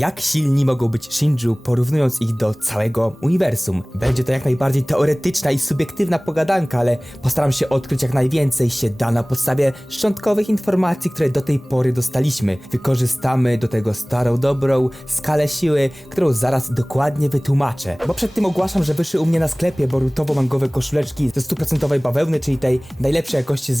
jak silni mogą być Shinju, porównując ich do całego uniwersum. Będzie to jak najbardziej teoretyczna i subiektywna pogadanka, ale postaram się odkryć jak najwięcej się da na podstawie szczątkowych informacji, które do tej pory dostaliśmy. Wykorzystamy do tego starą, dobrą skalę siły, którą zaraz dokładnie wytłumaczę. Bo przed tym ogłaszam, że wyszły u mnie na sklepie borutowo-mangowe koszuleczki ze stuprocentowej bawełny, czyli tej najlepszej jakości z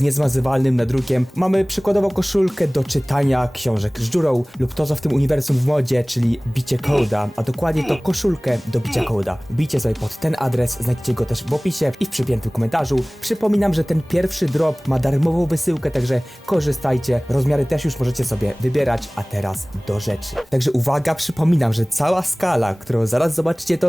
niezmazywalnym nadrukiem. Mamy przykładowo koszulkę do czytania książek z dziurą lub to, co w tym uniwersum w modzie, czyli bicie koda, a dokładnie to koszulkę do bicia koda. Bijcie sobie pod ten adres, znajdziecie go też w opisie i w przypiętym komentarzu. Przypominam, że ten pierwszy drop ma darmową wysyłkę, także korzystajcie. Rozmiary też już możecie sobie wybierać, a teraz do rzeczy. Także uwaga, przypominam, że cała skala, którą zaraz zobaczycie, to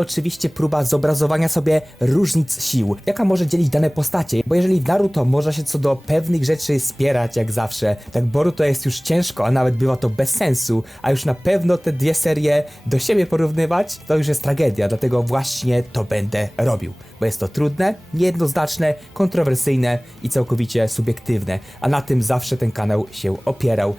oczywiście próba zobrazowania sobie różnic sił, jaka może dzielić dane postacie, bo jeżeli w Naruto można się co do pewnych rzeczy spierać jak zawsze, tak Boruto jest już ciężko, a nawet bywa to bez sensu, a już na pewno te dwie serie do siebie porównywać, to już jest tragedia, dlatego właśnie to będę robił, bo jest to trudne, niejednoznaczne, kontrowersyjne i całkowicie subiektywne, a na tym zawsze ten kanał się opierał,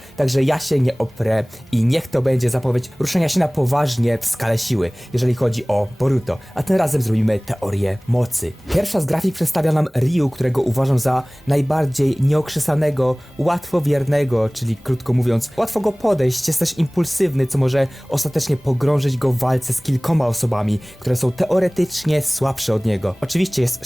także ja się nie oprę i niech to będzie zapowiedź ruszenia się na poważnie w skale siły, jeżeli chodzi o Boruto, a tym razem zrobimy teorię mocy. Pierwsza z grafik przedstawia nam Ryu, którego uważam za najbardziej nieokrzesanego, łatwowiernego, czyli krótko mówiąc, łatwo go podejść, jest też impulsywny, co może ostatecznie pogrążyć go w walce z kilkoma osobami, które są teoretycznie słabsze od niego. Oczywiście jest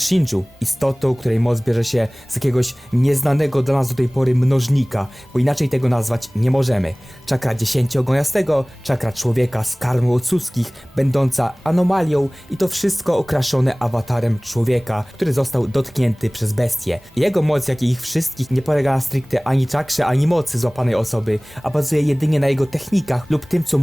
Shinju, istotą, której moc bierze się z jakiegoś nieznanego dla nas do tej pory mnożnika, bo inaczej tego nazwać nie możemy. Czakra dziesięciogoniastego, czakra człowieka z karmy ocuskich, będąca anomalią i to wszystko okraszone awatarem człowieka, który został dotknięty przez bestię. Jego moc, jak i ich wszystkich, nie polega na stricte ani czakrze, ani mocy złapanej osoby, a bazuje jedynie na jego technikach lub tym, co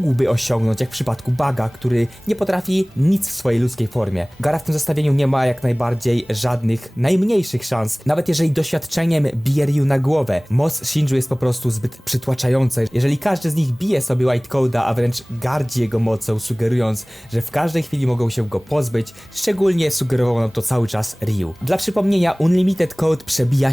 mógłby osiągnąć, jak w przypadku Baga, który nie potrafi nic w swojej ludzkiej formie. Gara w tym zestawieniu nie ma jak najbardziej żadnych najmniejszych szans, nawet jeżeli doświadczeniem bije Ryu na głowę. Moc Shinju jest po prostu zbyt przytłaczająca. Jeżeli każdy z nich bije sobie White Coda, a wręcz gardzi jego mocą, sugerując, że w każdej chwili mogą się go pozbyć, szczególnie sugerował nam to cały czas Ryu. Dla przypomnienia, Unlimited Code przebija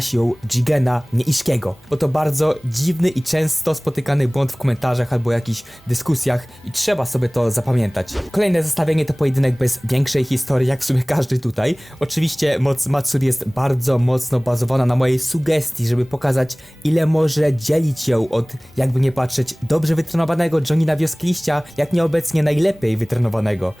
siłą Jigena, nie Ishkiego, bo to bardzo dziwny i często spotykany błąd w komentarzach albo jakichś dyskusjach i trzeba sobie to zapamiętać. Kolejne zestawienie to pojedynek bez większej historii, jak w sumie każdy tutaj. Oczywiście moc Matsuri jest bardzo mocno bazowana na mojej sugestii, żeby pokazać ile może dzielić ją od, jakby nie patrzeć, dobrze wytrenowanego Johnina Wioskliścia, jak nieobecnie najlepiej wytrenowanego.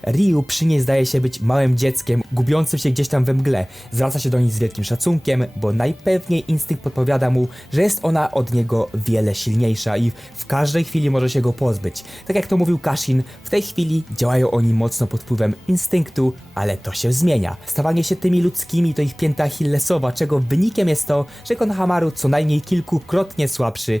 Ryu przy niej zdaje się być małym dzieckiem, gubiącym się gdzieś tam we mgle. Zwraca się do niej z wielkim szacunkiem, bo najpewniej instynkt podpowiada mu, że jest ona od niego wiele silniejsza i w każdej chwili może się go pozbyć. Tak jak to mówił Kashin, w tej chwili działają oni mocno pod wpływem instynktu, ale to się zmienia. Stawanie się tymi ludzkimi to ich pięta Achillesowa, czego wynikiem jest to, że Konohamaru co najmniej kilkukrotnie słabszy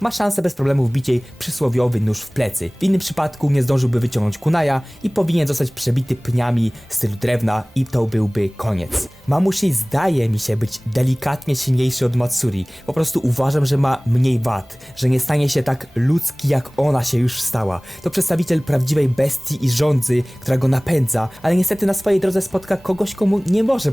ma szansę bez problemu wbić jej przysłowiowy nóż w plecy. W innym przypadku nie zdążyłby wyciągnąć kunaja i powinien zostać przebity pniami stylu drewna i to byłby koniec. Mamushi zdaje mi się być delikatnie silniejszy od Matsuri. Po prostu uważam, że ma mniej wad, że nie stanie się tak ludzki jak ona się już stała. To przedstawiciel prawdziwej bestii i rządzy, która go napędza, ale niestety na swojej drodze spotka kogoś, komu nie może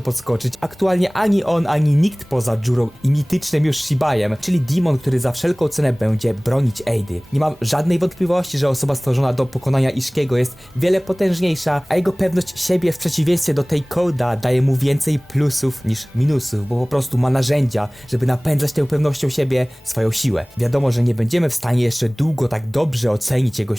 podskoczyć. Aktualnie ani on, ani nikt poza Jurą i mitycznym już Shibajem, czyli demon, który za wszelką cenę będzie bronić Eidy. Nie mam żadnej wątpliwości, że osoba stworzona do pokonania Ishkiego jest wiele potężniejsza, a jego pewność siebie w przeciwieństwie do tej Koda daje mu więcej plusów niż minusów, bo po prostu ma narzędzia, żeby napędzać tą pewnością siebie swoją siłę. Wiadomo, że nie będziemy w stanie jeszcze długo tak dobrze ocenić jego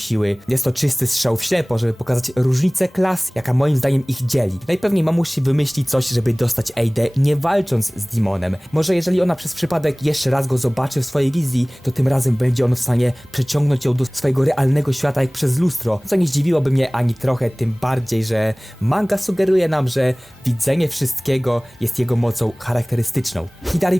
siły. Jest to czysty strzał w ślepo, żeby pokazać różnicę klas, jaka moim zdaniem ich dzieli. Najpewniej mamusi wymyśli coś, żeby dostać Eidę, nie walcząc z Demonem. Może jeżeli ona przez przypadek jeszcze raz go zobaczy w swojej wizji, to tym razem będzie on w stanie przeciągnąć ją do swojego realnego świata jak przez lustro, co nie zdziwiłoby mnie ani trochę, tym bardziej, że manga sugeruje nam, że widzenie wszystkiego jest jego mocą charakterystyczną. Hidari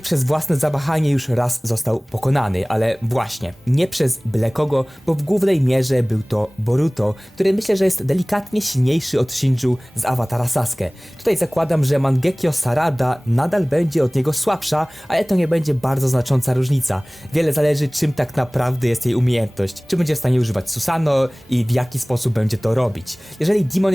przez własne zawahanie już raz został pokonany, ale właśnie, nie przez byle kogo, bo w głównej mierze był to Boruto, który myślę, że jest delikatnie silniejszy od Shinju z awatara Sasuke. Tutaj zakładam, że Mangekyo Sarada nadal będzie od niego słabsza, ale to nie będzie bardzo znacząca różnica. Wiele zależy czym tak naprawdę jest jej umiejętność, czy będzie w stanie używać Susano i w jaki sposób będzie to robić. Jeżeli Demon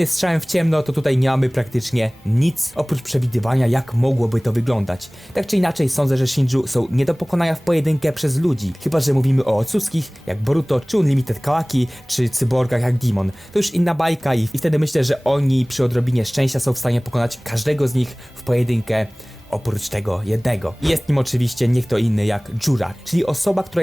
jest strzałem w ciemno, to tutaj nie mamy praktycznie nic oprócz przewidywania jak mogłoby to wyglądać. Tak czy inaczej sądzę, że Shinju są nie do pokonania w pojedynkę przez ludzi, chyba że mówimy o Otsuskich, jak Boruto czy Unlimited Kawaki, czy cyborgach jak Demon. To już inna bajka i, i wtedy myślę, że oni przy odrobinie szczęścia są w stanie pokonać każdego z nich w pojedynkę oprócz tego jednego. Jest nim oczywiście nie kto inny jak Jura, czyli osoba, która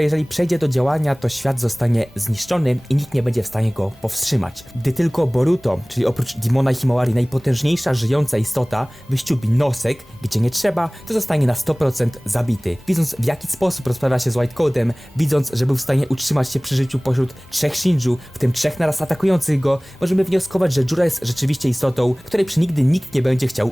jeżeli przejdzie do działania, to świat zostanie zniszczony i nikt nie będzie w stanie go powstrzymać. Gdy tylko Boruto, czyli oprócz Dimona Himawari najpotężniejsza żyjąca istota, wyściubi nosek, gdzie nie trzeba, to zostanie na 100% zabity. Widząc w jaki sposób rozprawia się z White Code'em, widząc, że był w stanie utrzymać się przy życiu pośród trzech Shinju, w tym trzech naraz atakujących go, możemy wnioskować, że Jura jest rzeczywiście istotą, której przy nigdy nikt nie będzie chciał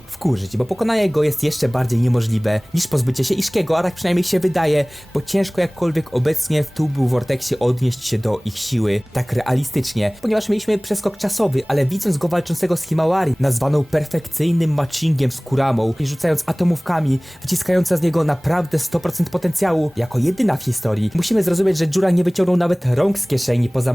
wkurzyć, bo pokonanie go jest jeszcze bardziej niemożliwe niż pozbycie się Ishkiego, a tak przynajmniej się wydaje, bo ciężko jakkolwiek obecnie w tubu Vortexie odnieść się do ich siły tak realistycznie, ponieważ mieliśmy przeskok czasowy, ale widząc go walczącego z Himawari, nazwaną perfekcyjnym matchingiem z Kuramą i rzucając atomówkami, wyciskająca z niego naprawdę 100% potencjału, jako jedyna w historii, musimy zrozumieć, że Jura nie wyciągnął nawet rąk z kieszeni poza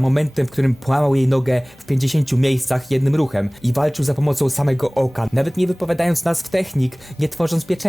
momentem, w którym połamał jej nogę w 50 miejscach jednym ruchem i walczył za pomocą samego oka, nawet nie wypowiadając nazw technik, nie tworząc pieczęci,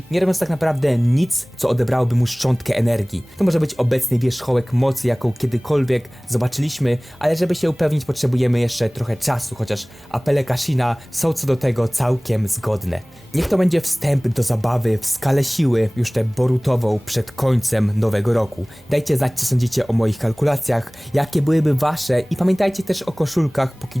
nie robiąc tak naprawdę nic, co odebrałoby mu szczątkę energii. To może być obecny wierzchołek mocy, jaką kiedykolwiek zobaczyliśmy, ale żeby się upewnić, potrzebujemy jeszcze trochę czasu, chociaż apele Kashina są co do tego całkiem zgodne. Niech to będzie wstęp do zabawy w skalę siły, już tę borutową przed końcem nowego roku. Dajcie znać, co sądzicie o moich kalkulacjach, jakie byłyby wasze i pamiętajcie też o koszulkach, póki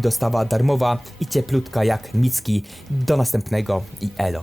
dostawa darmowa i cieplutka jak Micki. Do następnego i elo.